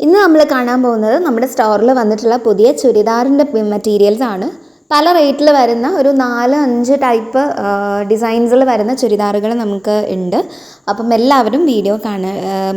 ഇന്ന് നമ്മൾ കാണാൻ പോകുന്നത് നമ്മുടെ സ്റ്റോറിൽ വന്നിട്ടുള്ള പുതിയ ചുരിദാറിന്റെ മെറ്റീരിയൽസ് ആണ്. പല റേറ്റിൽ വരുന്ന ഒരു നാല് അഞ്ച് ടൈപ്പ് ഡിസൈൻസിൽ വരുന്ന ചുരിദാറുകൾ നമുക്ക് ഉണ്ട്. അപ്പം എല്ലാവരും വീഡിയോ കാണ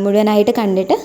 മുഴുവനായിട്ട് കണ്ടിട്ട്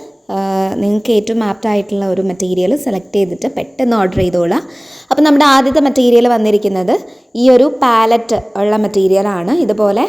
നിങ്ങൾക്ക് ഏറ്റവും ആപ്റ്റ് ആയിട്ടുള്ള ഒരു മെറ്റീരിയൽ സെലക്ട് ചെയ്തിട്ട് പെട്ടെന്ന് ഓർഡർ ചെയ്തോളാം. അപ്പം നമ്മുടെ ആദ്യത്തെ മെറ്റീരിയൽ വന്നിരിക്കുന്നത് ഈ ഒരു പാലറ്റ് ഉള്ള മെറ്റീരിയലാണ് ഇതുപോലെ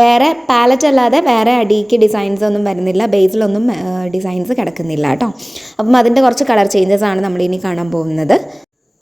വേറെ പാലറ്റ് അല്ലാതെ വേറെ അടിക്ക് ഡിസൈൻസ് ഒന്നും വരുന്നില്ല. ബേസിലൊന്നും ഡിസൈൻസ് കിടക്കുന്നില്ല കേട്ടോ. അപ്പം അതിന്റെ കുറച്ച് കളർ ചേഞ്ചസ് ആണ് നമ്മൾ ഇനി കാണാൻ പോകുന്നത്.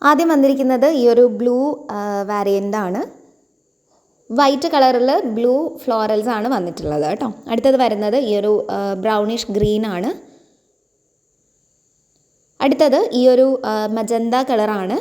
ആദ്യം വന്നിരിക്കുന്നത് ഈ ഒരു ബ്ലൂ വാരിയന്റ് വൈറ്റ് കളറിൽ ബ്ലൂ ഫ്ലോറൽസ് ആണ് വന്നിട്ടുള്ളത് കേട്ടോ. അടുത്തത് വരുന്നത് ഈ ഒരു ബ്രൗണിഷ് ഗ്രീൻ ആണ്. അടുത്തത് ഈ ഒരു മജന്ത കളറാണ്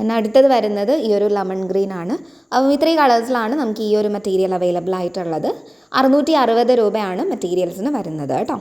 എന്നാൽ അടുത്തത് വരുന്നത് ഈ ഒരു ലെമൺ ഗ്രീൻ ആണ്. അപ്പോൾ ഇത്രയും കളേഴ്സിലാണ് നമുക്ക് ഈ ഒരു മെറ്റീരിയൽ അവൈലബിൾ ആയിട്ടുള്ളത്. അറുന്നൂറ്റി അറുപത് രൂപയാണ് മെറ്റീരിയൽസിന് വരുന്നത് കേട്ടോ.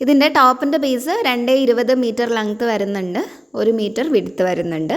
ഇതിന്റെ ടോപ്പിന്റെ പീസ് രണ്ട് ഇരുപത് മീറ്റർ ലെങ്ത്ത് വരുന്നുണ്ട്. ഒരു മീറ്റർ വിടുത്ത് വരുന്നുണ്ട്.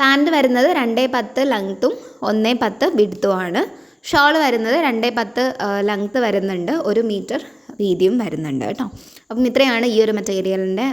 പാന്റ് വരുന്നത് രണ്ട് പത്ത് ലെങ്ത്തും ഒന്ന് പത്ത് വിടുത്തുമാണ് ഷോൾ വരുന്നത് രണ്ട് പത്ത് ലെങ്ത്ത് വരുന്നുണ്ട്. ഒരു മീറ്റർ വീതിയും വരുന്നുണ്ട് കേട്ടോ. അപ്പം ഇത്രയാണ് ഈ ഒരു മെറ്റീരിയലിന്റെ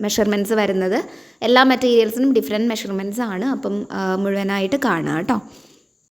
മെഷർമെന്റ്സ് വരുന്നത്. എല്ലാ മെറ്റീരിയൽസിനും ഡിഫറെന്റ് മെഷർമെന്റ്സ് ആണ്. അപ്പം മുഴുവനായിട്ട് കാണുക കേട്ടോ.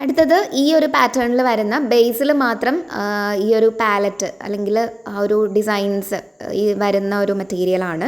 അടുത്തത് ഈ ഒരു പാറ്റേണിൽ വരുന്ന ബേസിൽ മാത്രം ഈ ഒരു പാലറ്റ് അല്ലെങ്കിൽ ആ ഒരു ഡിസൈൻസ് ഈ വരുന്ന ഒരു മെറ്റീരിയലാണ്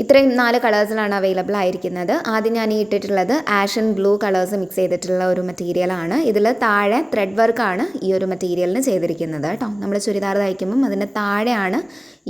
ഇത്രയും നാല് കളേഴ്സിലാണ് അവൈലബിൾ ആയിരിക്കുന്നത്. ആദ്യം ഞാൻ ഈ ഇട്ടിട്ടുള്ളത് ആഷൻ ബ്ലൂ കളേഴ്സ് മിക്സ് ചെയ്തിട്ടുള്ള ഒരു മെറ്റീരിയലാണ് ഇതിൽ താഴെ ത്രെഡ് വർക്കാണ് ഈ ഒരു മെറ്റീരിയലിന് ചെയ്തിരിക്കുന്നത് കേട്ടോ. നമ്മൾ ചുരിദാർ തയ്ക്കുമ്പം അതിന്റെ താഴെയാണ്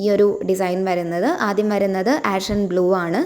ഈ ഒരു ഡിസൈൻ വരുന്നത്. ആദ്യം വരുന്നത് ആഷൻ ബ്ലൂ ആണ്.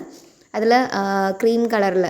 അതിൽ ക്രീം കളറിൽ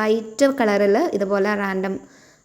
വൈറ്റ് കളറിൽ ഇതുപോലെ റാൻഡം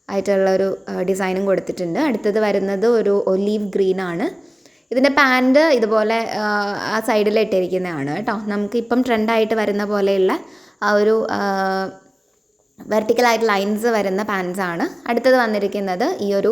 ആയിട്ടുള്ള ഒരു ഡിസൈനും കൊടുത്തിട്ടുണ്ട്. അടുത്തത് വരുന്നത് ഒരു ഒലീവ് ഗ്രീനാണ് ആണ്. ഇതിന്റെ പാന്റ് ഇതുപോലെ ആ, സൈഡിൽ ഇട്ടിരിക്കുന്നതാണ് കേട്ടോ. നമുക്ക് ഇപ്പം ട്രെൻഡായിട്ട് വരുന്ന പോലെയുള്ള ആ ഒരു വെർട്ടിക്കലായിട്ട് ലൈൻസ് വരുന്ന പാൻസ് ആണ്. അടുത്തത് വന്നിരിക്കുന്നത് ഈ ഒരു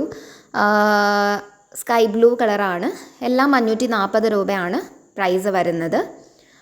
സ്കൈ ബ്ലൂ കളറാണ് എല്ലാം അഞ്ഞൂറ്റി നാൽപ്പത് രൂപയാണ് പ്രൈസ് വരുന്നത്.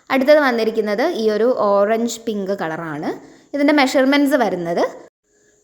അടുത്തത് വന്നിരിക്കുന്നത് ഈ ഒരു ഓറഞ്ച് പിങ്ക് കളറാണ് ഇതിന്റെ മെഷർമെന്റ്സ് വരുന്നത്.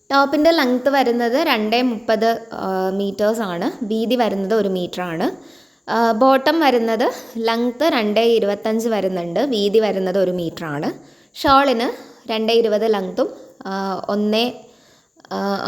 ടോപ്പിന്റെ ലെങ്ത്ത് വരുന്നത് രണ്ട് മുപ്പത് മീറ്റേഴ്സാണ് വീതി വരുന്നത് ഒരു മീറ്ററാണ് ബോട്ടം വരുന്നത് ലെങ്ത്ത് രണ്ട് ഇരുപത്തഞ്ച് വരുന്നുണ്ട്. വീതി വരുന്നത് ഒരു മീറ്ററാണ്. ഷോളിന് രണ്ട് ഇരുപത് ലെങ്ത്തും ഒന്ന്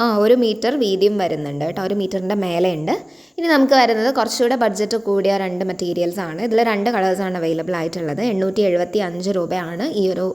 ആ ഒരു മീറ്റർ വീതിയും വരുന്നുണ്ട് കേട്ടോ. ഒരു മീറ്ററിന്റെ മേലെയുണ്ട്. ഇനി നമുക്ക് വരുന്നത് കുറച്ചുകൂടെ ബഡ്ജറ്റ് കൂടിയ രണ്ട് മെറ്റീരിയൽസ് ആണ്. ഇതിൽ രണ്ട് കളേഴ്സാണ് അവൈലബിൾ ആയിട്ടുള്ളത്. എണ്ണൂറ്റി എഴുപത്തി അഞ്ച് രൂപയാണ് ഈ ഒരു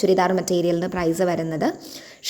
ചുരിദാർ മെറ്റീരിയലിന് പ്രൈസ് വരുന്നത്.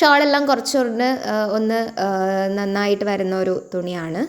ഷോളെല്ലാം കുറച്ചുകൂടെ ഒന്ന് നന്നായിട്ട് വരുന്ന ഒരു തുണിയാണ്.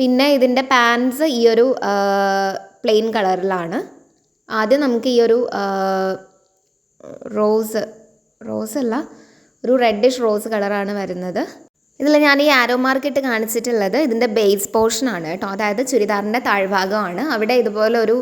പിന്നെ ഇതിന്റെ പാൻസ് ഈ ഒരു പ്ലെയിൻ കളറിലാണ് ആദ്യം നമുക്ക് ഈ ഒരു റോസ് റോസ് അല്ല ഒരു റെഡിഷ് റോസ് കളറാണ് വരുന്നത്. ഇതിൽ ഞാൻ ഈ ആരോ മാർക്കിട്ട് കാണിച്ചിട്ടുള്ളത് ഇതിന്റെ ബേസ് പോർഷനാണ് കേട്ടോ. അതായത് ചുരിദാറിന്റെ താഴ്ഭാഗമാണ്. അവിടെ ഇതുപോലെ ഒരു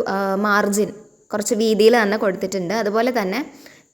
മാർജിൻ കുറച്ച് വീതിയിൽ തന്നെ കൊടുത്തിട്ടുണ്ട്. അതുപോലെ തന്നെ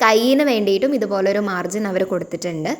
കൈയിന് വേണ്ടിയിട്ടും ഇതുപോലെ ഒരു മാർജിൻ അവർ കൊടുത്തിട്ടുണ്ട്.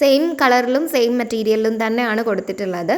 സെയിം കളറിലും സെയിം മെറ്റീരിയലിലും തന്നെയാണ് കൊടുത്തിട്ടുള്ളത്.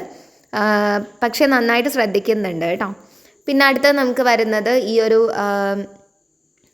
പക്ഷേ നന്നായിട്ട് ശ്രദ്ധിക്കുന്നുണ്ട് കേട്ടോ. പിന്നെ അടുത്തത് നമുക്ക് വരുന്നത് ഈ ഒരു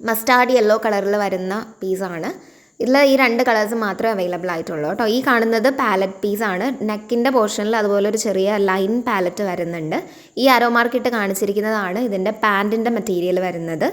മസ്റ്റാർഡ് യെല്ലോ കളറിൽ വരുന്ന പീസാണ് ഇതിൽ ഈ രണ്ട് കളേഴ്സ് മാത്രമേ അവൈലബിൾ ആയിട്ടുള്ളൂ കേട്ടോ. ഈ കാണുന്നത് പാലറ്റ് പീസാണ് നെക്കിന്റെ പോർഷനിൽ അതുപോലെ ഒരു ചെറിയ ലൈൻ പാലറ്റ് വരുന്നുണ്ട്. ഈ അരോ മാർക്കിട്ട് കാണിച്ചിരിക്കുന്നതാണ് ഇതിന്റെ പാന്റിന്റെ മെറ്റീരിയൽ വരുന്നത്.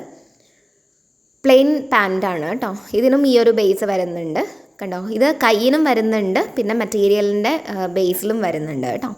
പ്ലെയിൻ പാന്റാണ് കേട്ടോ. ഇതിനും ഈ ഒരു ബേസ് വരുന്നുണ്ട്. കണ്ടോ? ഇത് കയ്യിനും വരുന്നുണ്ട് പിന്നെ മെറ്റീരിയലിന്റെ ബേസിലും വരുന്നുണ്ട് കേട്ടോ.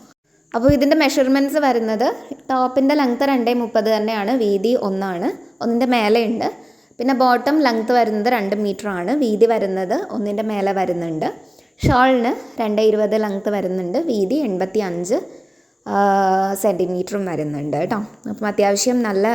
അപ്പോൾ ഇതിന്റെ മെഷർമെന്റ്സ് വരുന്നത് ടോപ്പിന്റെ ലെങ്ത്ത് രണ്ടേ മുപ്പത് തന്നെയാണ് വീതി ഒന്നാണ് ഒന്നിന്റെ മേലെ ഉണ്ട്. പിന്നെ ബോട്ടം ലെങ്ത്ത് വരുന്നത് രണ്ട് മീറ്റർ ആണ് വീതി വരുന്നത് ഒന്നിന്റെ മേലെ വരുന്നുണ്ട്. ഷോളിന് രണ്ട് ഇരുപത് ലെങ്ത്ത് വരുന്നുണ്ട് വീതി എൺപത്തി അഞ്ച് സെന്റിമീറ്ററും വരുന്നുണ്ട് കേട്ടോ. അപ്പം അത്യാവശ്യം നല്ല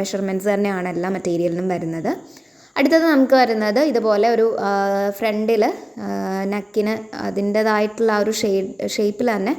മെഷർമെന്റ്സ് തന്നെയാണ് എല്ലാ മെറ്റീരിയലിനും വരുന്നത്. അടുത്തത് നമുക്ക് വരുന്നത് ഇതുപോലെ ഒരു ഫ്രണ്ടിൽ നെക്കിന് അതിന്റേതായിട്ടുള്ള ഒരു ഷെയ്ഡ് ഷേപ്പിൽ തന്നെ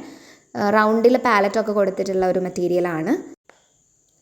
റൗണ്ടിൽ പാലറ്റൊക്കെ കൊടുത്തിട്ടുള്ള ഒരു മെറ്റീരിയലാണ്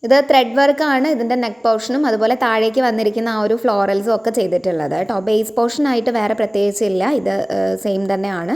ഇത് ത്രെഡ് വർക്കാണ് ഇതിന്റെ നെക്ക് പോർഷനും അതുപോലെ താഴേക്ക് വന്നിരിക്കുന്ന ആ ഒരു ഫ്ലോറൽസും ഒക്കെ ചെയ്തിട്ടുള്ളത് കേട്ടോ. ബേസ് പോർഷനായിട്ട് വേറെ പ്രത്യേകിച്ചില്ല ഇത് സെയിം തന്നെയാണ്.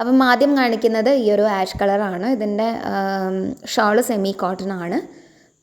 അപ്പം ആദ്യം കാണിക്കുന്നത് ഈ ഒരു ആഷ് കളറാണ് ഇതിന്റെ ഷോൾ സെമി കോട്ടൺ ആണ്.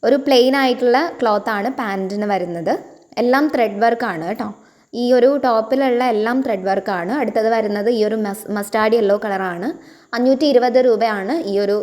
ഒരു പ്ലെയിൻ ആയിട്ടുള്ള ക്ലോത്താണ് പാന്റിന് വരുന്നത്. എല്ലാം ത്രെഡ് വർക്കാണ് കേട്ടോ. ഈ ഒരു ടോപ്പിലുള്ള എല്ലാം ത്രെഡ് വർക്കാണ് അടുത്തത് വരുന്നത് ഈ ഒരു മസ് മസ്റ്റാർഡ് യെല്ലോ കളറാണ് അഞ്ഞൂറ്റി ഇരുപത് രൂപയാണ് ഈ ഒരു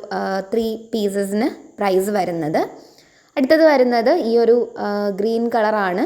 ത്രീ പീസസിന് പ്രൈസ് വരുന്നത്. അടുത്തത് വരുന്നത് ഈ ഒരു ഗ്രീൻ കളറാണ്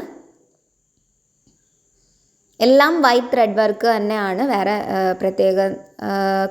എല്ലാം വൈറ്റ് ത്രെഡ് വർക്ക് തന്നെയാണ്. വേറെ പ്രത്യേക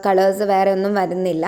കളേഴ്സ് വേറെ ഒന്നും വരുന്നില്ല.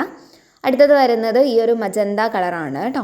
അടുത്തത് വരുന്നത് ഈ ഒരു മജന്ത കളറാണ് കേട്ടോ.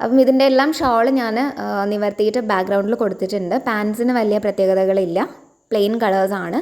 അപ്പം ഇതിന്റെ എല്ലാം ഷോൾ ഞാൻ നിവർത്തിയിട്ട് ബാക്ക്ഗ്രൗണ്ടിൽ കൊടുത്തിട്ടുണ്ട്. പാൻസിന് വലിയ പ്രത്യേകതകളില്ല. പ്ലെയിൻ കളേഴ്സാണ്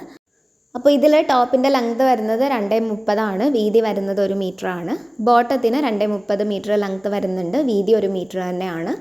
അപ്പോൾ ഇതിൽ ടോപ്പിന്റെ ലെങ്ത് വരുന്നത് രണ്ടേ മുപ്പതാണ് വീതി വരുന്നത് ഒരു മീറ്ററാണ് ബോട്ടത്തിന് രണ്ടേ മുപ്പത് മീറ്റർ ലെങ്ത് വരുന്നുണ്ട്. വീതി ഒരു മീറ്റർ തന്നെയാണ്.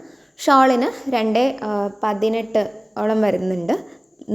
ഷോളിന് രണ്ടേ പതിനെട്ട് ഓളം വരുന്നുണ്ട്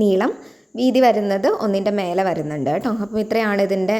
നീളം. വീതി വരുന്നത് ഒന്നിന്റെ മേലെ വരുന്നുണ്ട് കേട്ടോ. അപ്പോൾ ഇത്രയാണ് ഇതിന്റെ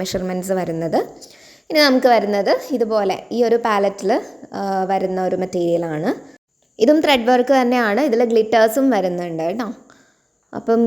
മെഷർമെന്റ്സ് വരുന്നത്. ഇനി നമുക്ക് വരുന്നത് ഇതുപോലെ ഈ ഒരു പാലറ്റിൽ വരുന്ന ഒരു മെറ്റീരിയലാണ് ഇതും ത്രെഡ് വർക്ക് തന്നെയാണ്. ഇതിൽ ഗ്ലിറ്റേഴ്സും വരുന്നുണ്ട് കേട്ടോ. അപ്പം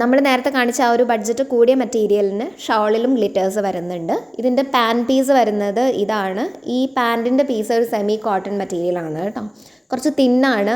നമ്മൾ നേരത്തെ കാണിച്ച ആ ഒരു ബഡ്ജറ്റ് കൂടിയ മെറ്റീരിയലിന് ഷോളിലും ഗ്ലിറ്റേഴ്സ് വരുന്നുണ്ട്. ഇതിന്റെ പാൻ പീസ് വരുന്നത് ഇതാണ്. ഈ പാന്റിന്റെ പീസ് ഒരു സെമി കോട്ടൺ മെറ്റീരിയലാണ് കേട്ടോ. കുറച്ച് തിന്നാണ്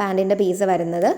പാന്റിന്റെ പീസ് വരുന്നത്.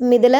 ഇതിൽ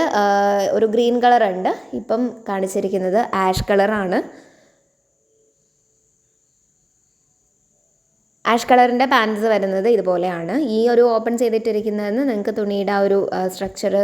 ഒരു ഗ്രീൻ കളർ ഉണ്ട്. ഇപ്പം കാണിച്ചിരിക്കുന്നത് ആഷ് കളറാണ് ആഷ് കളറിന്റെ പാൻസ് വരുന്നത് ഇതുപോലെയാണ്. ഈ ഒരു ഓപ്പൺ ചെയ്തിട്ടിരിക്കുന്നതെന്ന് നിങ്ങൾക്ക് തുണിയുടെ ആ ഒരു സ്ട്രക്ചർ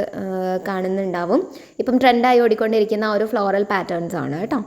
കാണുന്നുണ്ടാവും. ഇപ്പം ട്രെൻഡായി ഓടിക്കൊണ്ടിരിക്കുന്ന ഒരു ഫ്ലോറൽ പാറ്റേൺസ് ആണ് കേട്ടോ.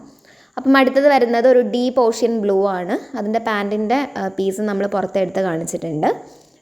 അപ്പം അടുത്തത് വരുന്നത് ഒരു ഡീപ്പ് ഓഷ്യൻ ബ്ലൂ ആണ്. അതിന്റെ പാന്റിന്റെ പീസ് നമ്മൾ പുറത്തെടുത്ത് കാണിച്ചിട്ടുണ്ട്.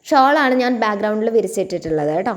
ഷോളാണ് ഞാൻ ബാക്ക്ഗ്രൗണ്ടിൽ വിരിച്ചിട്ടിട്ടുള്ളത് കേട്ടോ.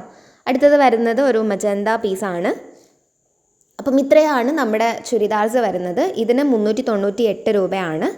അടുത്തത് വരുന്നത് ഒരു മജന്ത പീസാണ് അപ്പം ഇത്രയാണ് നമ്മുടെ ചുരിദാർസ് വരുന്നത്. ഇതിന് മുന്നൂറ്റി തൊണ്ണൂറ്റി എട്ട് രൂപയാണ്.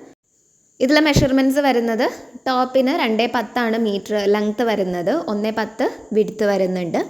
ഇതിലെ മെഷർമെന്റ്സ് വരുന്നത് ടോപ്പിന് രണ്ടേ പത്താണ് മീറ്റർ ലെങ്ത്ത് വരുന്നത് ഒന്നേ പത്ത് വിടുത്ത് വരുന്നുണ്ട്.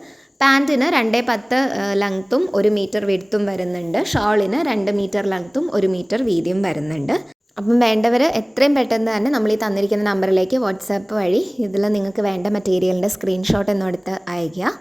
പാന്റിന് രണ്ടേ പത്ത് ലെങ്ത്തും ഒരു മീറ്റർ വിടുത്തും വരുന്നുണ്ട്. ഷോളിന് രണ്ട് മീറ്റർ ലെങ്ത്തും ഒരു മീറ്റർ വീതിയും വരുന്നുണ്ട്. അപ്പം വേണ്ടവർ എത്രയും പെട്ടെന്ന് തന്നെ നമ്മൾ ഈ തന്നിരിക്കുന്ന നമ്പറിലേക്ക് വാട്സാപ്പ് വഴി ഇതിൽ നിങ്ങൾക്ക് വേണ്ട മെറ്റീരിയലിന്റെ സ്ക്രീൻഷോട്ട് എന്നെടുത്ത് അയയ്ക്കുക.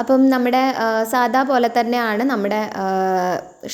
അപ്പം നമ്മുടെ സാധാ പോലെ തന്നെയാണ് നമ്മുടെ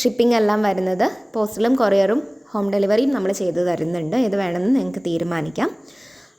ഷിപ്പിംഗ് എല്ലാം വരുന്നത്. പോസ്റ്റലും കൊറിയറും ഹോം ഡെലിവറിയും നമ്മൾ ചെയ്തു തരുന്നുണ്ട്. ഇത് വേണമെന്ന് നിങ്ങൾക്ക് തീരുമാനിക്കാം.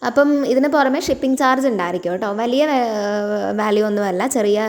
അപ്പം ഇതിന് പുറമെ ഷിപ്പിംഗ് ചാർജ് ഉണ്ടായിരിക്കും കേട്ടോ. വലിയ വാല്യൂ ഒന്നുമല്ല. ചെറിയ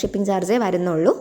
ഷിപ്പിംഗ് ചാർജേ വരുന്നുള്ളൂ.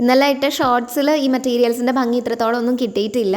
ഇന്നലെ ഇട്ട ഷോർട്സിൽ ഈ മെറ്റീരിയൽസിന്റെ ഭംഗി ഇത്രത്തോളം ഒന്നും കിട്ടിയിട്ടില്ല.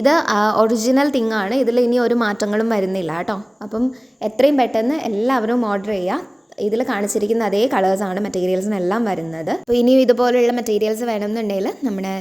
ഇത് ഒറിജിനൽ തിങ് ആണ്. ഇതിൽ ഇനി ഒരു മാറ്റങ്ങളും വരുന്നില്ല കേട്ടോ. അപ്പം എത്രയും പെട്ടെന്ന് എല്ലാവരും ഓർഡർ ചെയ്യുക. ഇതിൽ കാണിച്ചിരിക്കുന്ന അതേ കളേഴ്സാണ് മെറ്റീരിയൽസിനെല്ലാം വരുന്നത്. അപ്പോൾ ഇനിയും ഇതുപോലുള്ള മെറ്റീരിയൽസ് വേണമെന്നുണ്ടെങ്കിൽ നമ്മുടെ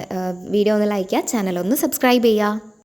വീഡിയോ ഒന്ന് ലൈക്ക് ചെയ്യുക. ചാനൽ ഒന്ന് സബ്സ്ക്രൈബ് ചെയ്യുക.